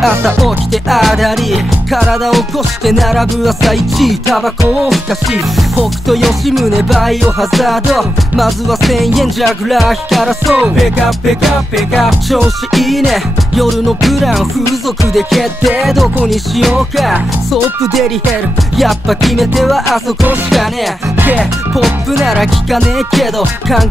朝起きてあだり体を起こして並ぶ朝一タバコをふかし北斗吉宗バイオハザード。まずは1000円じゃぐらからそう。ペカペカペカ調子いいね。夜のプラン風俗で決定。どこにしようか。ソープデリヘル。やっぱ決め手はあそこしかねえ。K-POP なら聞かねえけど。韓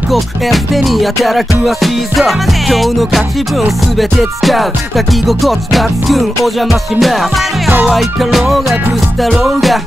国エステにやたら詳しいぞ今日の勝ち分全て使う。抱き心地抜群。お邪魔します。可愛かろうがブスだろうが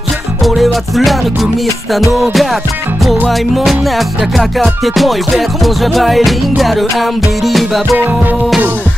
俺は貫くミスターノーガード怖いもんなしだかかってこいベッドじゃバイリンガルアンビリーバボー。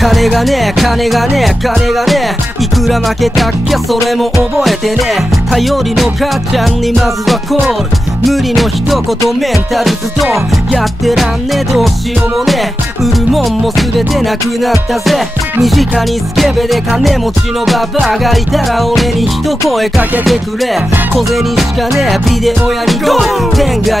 金がねえ金がねえ。金がねえいくら負けたっけそれも覚えてね頼りの母ちゃんにまずはコール。無理の一言メンタルズドンやってらんねえどうしようもねえ。売るもんも全てなくなったぜ。身近にスケベで金持ちのババアがいたら俺に一声かけてくれ。小銭しかねえビデオ屋にゴー！天が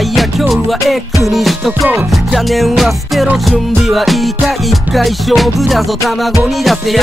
いや今日はエッグにしとこう。邪念は捨てろ準備はいいか一回。勝負だぞ卵に出せよ。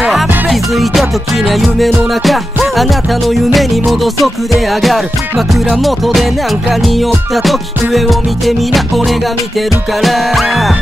気づいた時には夢の中あなたの夢にも土足で上がる。枕元でなんか匂った時上を見てみな俺が見てるから。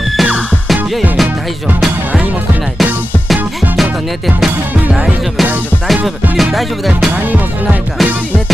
いやいやいや大丈夫。何もしない。でちょっと寝てて。大丈夫大丈夫。大丈夫大丈夫。大丈夫何もしないから。寝て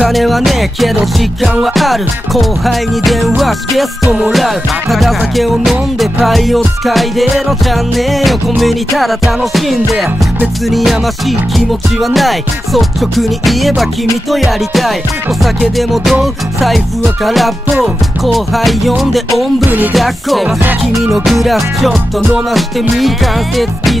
金はねえけど時間はある。後輩に電話しゲストもらう。ただ酒を飲んでパイを使いでのチャンネル。横目にただ楽しんで。別にやましい気持ちはない。率直に言えば君とやりたい。お酒でもどう？財布は空っぽ。後輩呼んでおんぶに抱っこ。君のグラスちょっと飲ましてみ関節キ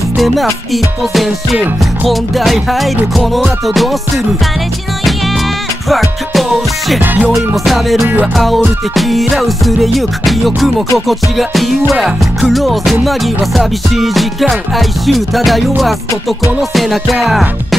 スてます。一歩前進。本題入る。この後どうする？Fuck all shit 酔いも冷めるわ。煽るテキーラ薄れゆく記憶も心地がいいわ。クローズ間際寂しい時間。哀愁漂わす男の背中。